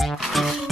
Música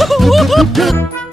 Oh,